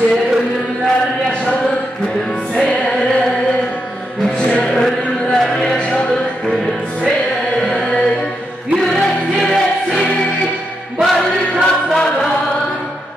Yüce ölümler yaşadık gülümseyerek Yüce ölümler yaşadık gülümseyerek Yürek yüreksiz barikatlara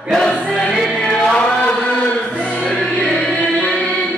Gözlerini alır sevginin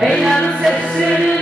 Eğlenip sevsin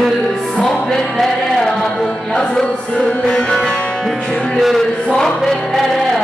Hükümlü sohbetlere adın yazılsın. Hükümlü sohbetlere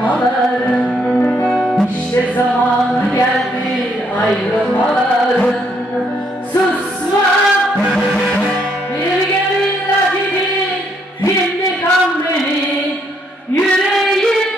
ayrılmaların İşte zamanı geldi ayrılmaların Susma. Bir gelin gidin Şimdi kan beni. Yüreğim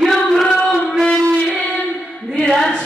Yumruğum benim. Direnç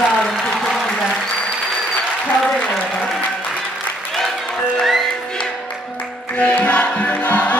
darling, for joining us. Tell them, Erica.